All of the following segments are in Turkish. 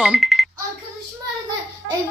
oğlum? Arkadaşım aradı. Ev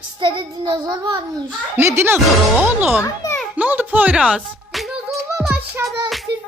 sitede dinozor varmış. Ne dinozoru oğlum? Ne oldu Poyraz? Dinozor var aşağıda. Siz,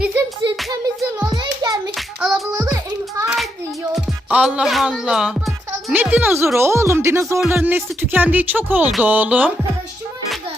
bizim sitemizin oraya gelmiş. Arabaları imha ediyor. Allah Allah. kapatalım. Ne dinozoru oğlum? Dinozorların nesli tükendiği çok oldu oğlum. Arkadaşım aradı.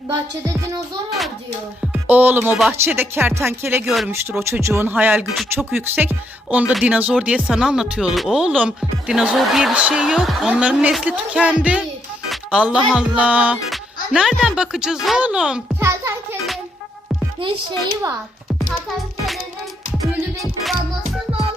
Bahçede dinozor var diyor. Oğlum o bahçede kertenkele görmüştür. O çocuğun hayal gücü çok yüksek. Onu da dinozor diye sana anlatıyordu. Oğlum dinozor diye bir şey yok. Onların nesli tükendi. Allah Allah. Nereden bakacağız oğlum? Kertenkelenin ne şeyi var. Kertenkelenin böyle bir kumandası var.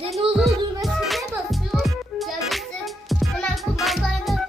Dinozor düğmesine basıyor. Kendisi hemen kumandayla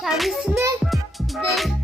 kendisine.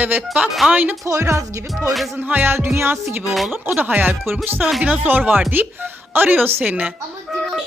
Evet bak aynı Poyraz gibi. Poyraz'ın hayal dünyası gibi oğlum. O da hayal kurmuş. Sana dinozor var deyip arıyor seni. Ama dinozor...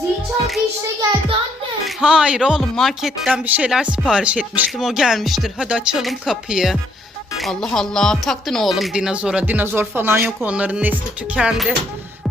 Zil çaldı işte geldi anne. Hayır oğlum marketten bir şeyler sipariş etmiştim. O gelmiştir. Hadi açalım kapıyı. Allah Allah taktın oğlum dinozora. Dinozor falan yok onların nesli tükendi.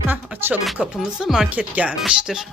Hah, açalım kapımızı market gelmiştir.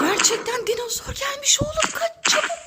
Gerçekten dinozor gelmiş oğlum. Kaç çabuk.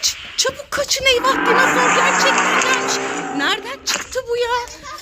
Kaç çabuk kaçın eyvah dinozor gerçekten gelmiş. Nereden çıktı bu ya?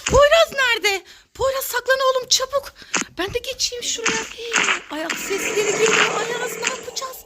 Poyraz nerede? Poyraz saklan oğlum çabuk. Ben de geçeyim şuraya. Hii, ayak sesleri geliyor. Ayaz ne yapacağız?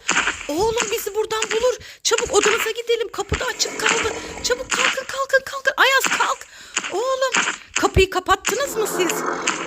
Oğlum bizi buradan bulur. Çabuk odamıza gidelim. Kapıda açık kaldı. Çabuk kalkın kalkın kalkın. Ayaz kalk. Oğlum kapıyı kapattınız mı siz?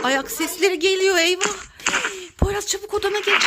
Ayak sesleri geliyor eyvah. Hii, Poyraz çabuk odana geç.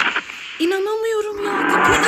İnanamıyorum ya. Kapıyı.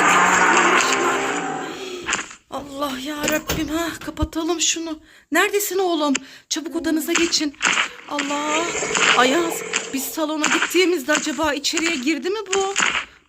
Allah ya Rabbim ha kapatalım şunu. Neredesin oğlum? Çabuk odanıza geçin. Allah. Ayaz biz salona gittiğimizde acaba içeriye girdi mi bu?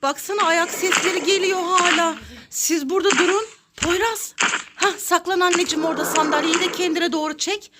Baksana ayak sesleri geliyor hala. Siz burada durun. Poyraz. Ha saklan anneciğim orada sandalyeyi de kendine doğru çek.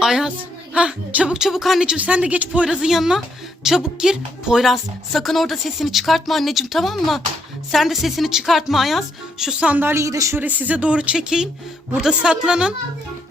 Ayaz. Ha çabuk çabuk anneciğim sen de geç Poyraz'ın yanına. Çabuk gir. Poyraz sakın orada sesini çıkartma anneciğim tamam mı? Sen de sesini çıkartma Ayaz. Şu sandalyeyi de şöyle size doğru çekeyim. Burada saklanın.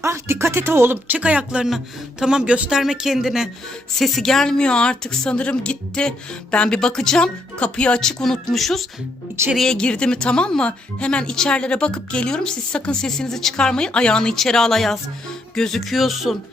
Ah dikkat et oğlum. Çek ayaklarını. Tamam gösterme kendini. Sesi gelmiyor artık sanırım gitti. Ben bir bakacağım. Kapıyı açık unutmuşuz. İçeriye girdi mi tamam mı? Hemen içerilere bakıp geliyorum. Siz sakın sesinizi çıkarmayın. Ayağını içeri al Ayaz. Gözüküyorsun.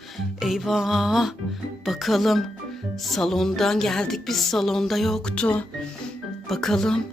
Eyvah. Bakalım. Salondan geldik biz salonda yoktu. Bakalım.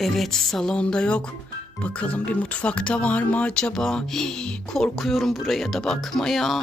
Evet salonda yok. Bakalım bir mutfakta var mı acaba? Hii, Korkuyorum buraya da bakmaya.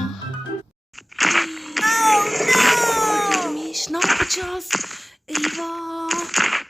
Neymiş ne yapacağız? Eyvah.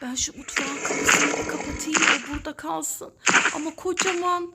Ben şu mutfağın kapısını da kapatayım da burada kalsın. Ama kocaman.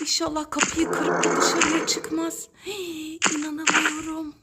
İnşallah kapıyı kırıp da dışarıya çıkmaz. Hii, inanamıyorum.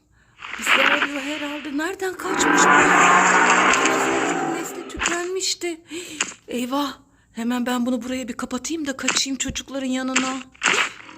Bizi arıyor herhalde. Nereden kaçmış bu? Nesli tükenmişti. Hii, Eyvah. Hemen ben bunu buraya bir kapatayım da kaçayım çocukların yanına.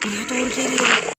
Buraya doğru geliyor.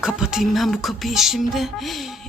Kapatayım ben bu kapıyı şimdi.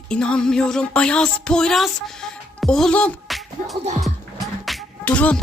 İnanmıyorum. Ayaz, Poyraz. Oğlum. Durun.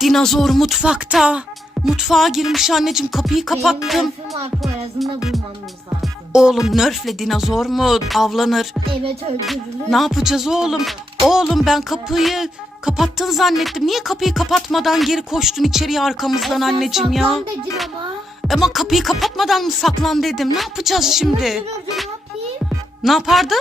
Dinozor mutfakta. Mutfağa girmiş anneciğim kapıyı kapattım. Benim var Poyraz'ını da bulmamız lazım. Oğlum nörfle dinozor mu avlanır? Evet öldürülür. Ne yapacağız oğlum? Oğlum ben kapıyı kapattın zannettim. Niye kapıyı kapatmadan geri koştun içeriye arkamızdan anneciğim ya? Saklan dedin ama. Ama kapıyı kapatmadan mı saklan dedim. Ne yapacağız şimdi? Öldürürdü ne yapayım? Ne yapardı?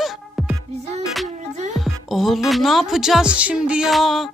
Bizi öldürürdü. Oğlum ne yapacağız şimdi ya?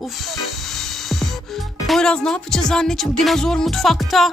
Uf. Poyraz ne yapacağız anneciğim? Dinozor mutfakta.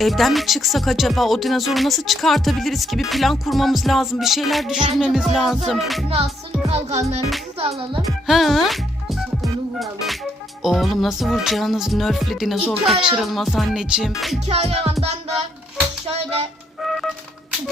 Evden mi çıksak acaba? O dinozoru nasıl çıkartabiliriz ki? Bir plan kurmamız lazım. Bir şeyler düşünmemiz Bence lazım. Poyraz'ın alsın kalkanlarımızı da alalım. Ha? Onu vuralım. Oğlum nasıl vuracağınız nörfle dinozor İki kaçırılmaz anneciğim. İki ayağından da şöyle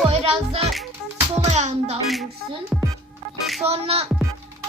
Poyraz'da sol ayağından vursun. Sonra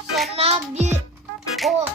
sonra bir o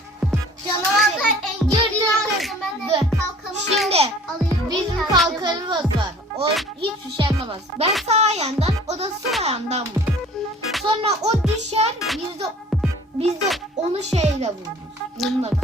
canavarlar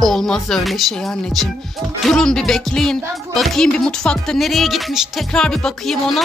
Olmaz öyle şey anneciğim. Durun bir bekleyin. Bakayım bir mutfakta nereye gitmiş. Tekrar bir bakayım ona.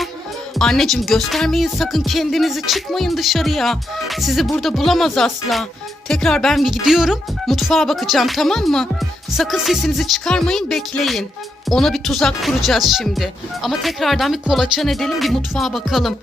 Anneciğim göstermeyin sakın kendinizi çıkmayın dışarıya. Sizi burada bulamaz asla. Tekrar ben bir gidiyorum mutfağa bakacağım tamam mı? Sakın sesinizi çıkarmayın bekleyin. Ona bir tuzak kuracağız şimdi. Ama tekrardan bir kolaçan edelim bir mutfağa bakalım.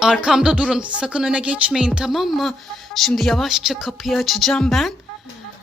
Arkamda durun sakın öne geçmeyin tamam mı? Şimdi yavaşça kapıyı açacağım ben.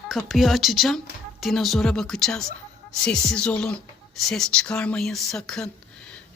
Kapıyı açacağım. Dinozora bakacağız. Sessiz olun. Ses çıkarmayın sakın.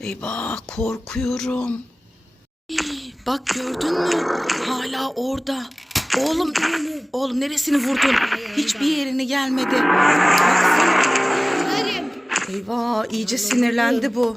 Eyvah korkuyorum. Bak gördün mü? Hala orada. Oğlum, oğlum neresini vurdun? Hiçbir yerini gelmedi. Eyvah iyice sinirlendi bu.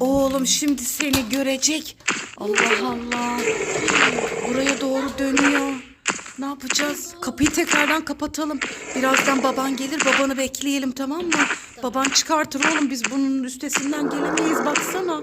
Oğlum şimdi seni görecek. Allah Allah. Buraya doğru dönüyor. Ne yapacağız? Kapıyı tekrardan kapatalım. Birazdan baban gelir babanı bekleyelim tamam mı? Baban çıkartır oğlum biz bunun üstesinden gelemeyiz baksana.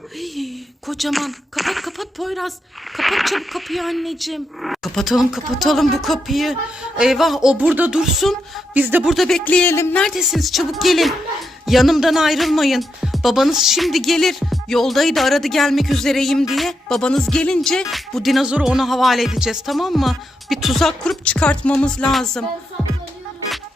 Kocaman. Kapat kapat Poyraz. Kapat çabuk kapıyı anneciğim. Kapatalım kapatalım bu kapıyı. Eyvah o burada dursun. Biz de burada bekleyelim. Neredesiniz? Çabuk gelin. Yanımdan ayrılmayın. Babanız şimdi gelir. Yoldaydı aradı gelmek üzereyim diye. Babanız gelince bu dinozoru ona havale edeceğiz tamam mı? Bir tuzak kurup çıkartmamız lazım.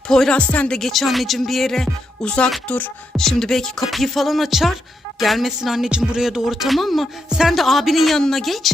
Poyraz sen de geç anneciğim bir yere. Uzak dur. Şimdi belki kapıyı falan açar. Gelmesin anneciğim buraya doğru tamam mı? Sen de abinin yanına geç.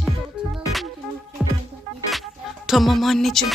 Tamam anneciğim.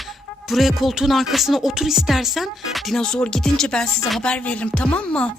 Buraya koltuğun arkasına otur istersen. Dinozor gidince ben size haber veririm tamam mı?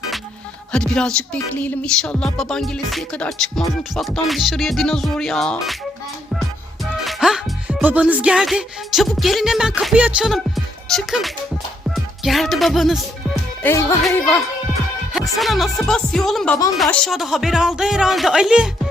Hadi birazcık bekleyelim inşallah baban gelesiye kadar çıkmaz mutfaktan dışarıya dinozor ya. Hah babanız geldi. Çabuk gelin hemen kapıyı açalım. Çıkın. Geldi babanız. Eyvah eyvah. Baksana nasıl basıyor oğlum. Babam da aşağıda haber aldı herhalde. Ali.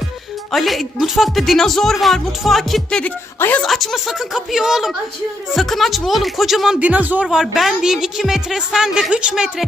Ali mutfakta dinozor var. Mutfağı kilitledik. Ayaz açma sakın kapıyı oğlum. Açıyorum. Sakın açma oğlum. Kocaman dinozor var. Ben diyeyim 2 metre sen de 3 metre.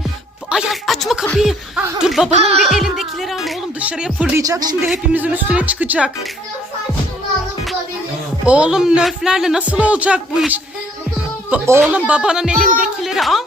Ayaz açma kapıyı. Dur babanın bir elindekileri al oğlum. Dışarıya fırlayacak. Şimdi hepimizin üstüne çıkacak. Oğlum nöflerle nasıl olacak bu iş? Ba- oğlum babanın elindekileri al.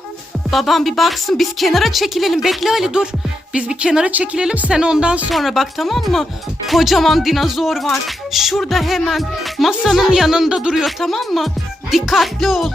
Babam bir baksın biz kenara çekilelim. Bekle Ali dur. Biz bir kenara çekilelim sen ondan sonra bak tamam mı? Kocaman dinozor var. Şurada hemen masanın yanında duruyor tamam mı? Dikkatli ol.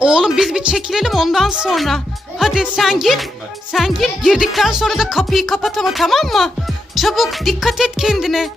Oğlum biz bir çekilelim ondan sonra. Hadi sen gir. Sen gir. Girdikten sonra da kapıyı kapat ama tamam mı? Çabuk dikkat et kendine.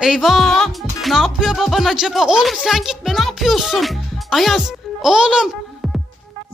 Eyvah! Ne yapıyor baban acaba? Oğlum sen gitme ne yapıyorsun? Ayaz, oğlum.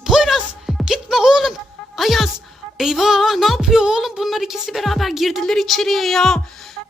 Poyraz, gitme oğlum. Ayaz, eyvah ne yapıyor oğlum? Bunlar ikisi beraber girdiler içeriye ya.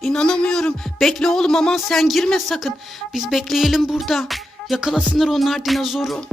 İnanamıyorum. Bekle oğlum aman sen girme sakın. Biz bekleyelim burada. Yakalasınlar onlar dinozoru.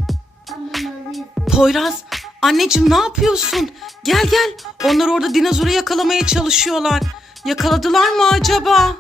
Poyraz, anneciğim ne yapıyorsun? Gel gel. Onlar orada dinozoru yakalamaya çalışıyorlar. Yakaladılar mı acaba?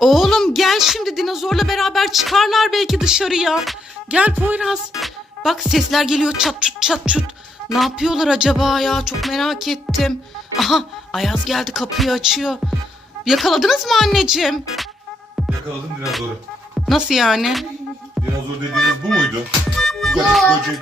Oğlum gel şimdi dinozorla beraber çıkarlar belki dışarıya. Gel Poyraz. Bak sesler geliyor çat çut çat çut. Ne yapıyorlar acaba ya çok merak ettim. Aha Ayaz geldi kapıyı açıyor. Yakaladınız mı anneciğim? Yakaladım dinozoru. Nasıl yani? Dinozor dediğiniz bu muydu? Garip böcek.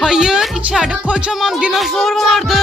Hayır içeride kocaman dinozor vardı.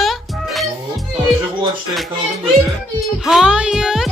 Yok, sadece bu açıda yakaladım böceği. Hayır.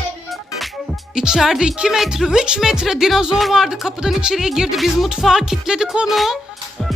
İçeride 2 metre 3 metre dinozor vardı kapıdan içeriye girdi. Biz mutfağa kilitledik onu.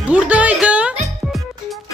Buradaydı.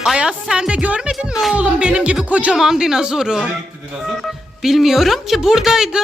Ayaz sen de görmedin mi oğlum benim gibi kocaman dinozoru? Nereye gitti dinozor? Bilmiyorum ki buradaydı.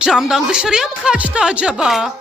Camdan dışarıya mı kaçtı acaba?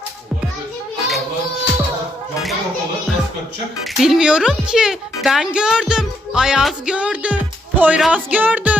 Bilmiyorum ki. Ben gördüm. Ayaz gördü. Poyraz gördü.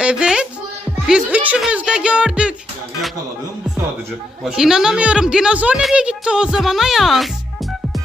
Evet. Biz üçümüz de gördük. Yani yakaladığım bu sadece. Başka şey İnanamıyorum. Dinozor nereye gitti o zaman Ayaz?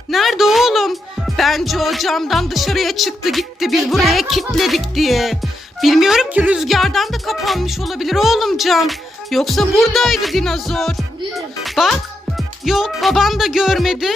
Nerede oğlum? Bence o camdan dışarıya çıktı gitti. Biz buraya kilitledik diye. Bilmiyorum ki rüzgardan da kapanmış olabilir oğlum cam. Yoksa buradaydı dinozor. Bak. Yok baban da görmedi.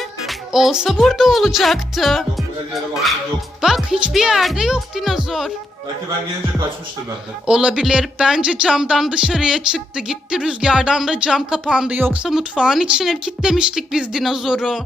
Olsa burada olacaktı. Yok her yere baktım yok. Bak hiçbir yerde yok dinozor. Belki ben gelince kaçmıştır benden. Olabilir. Bence camdan dışarıya çıktı. Gitti rüzgardan da cam kapandı. Yoksa mutfağın içine kilitlemiştik biz dinozoru.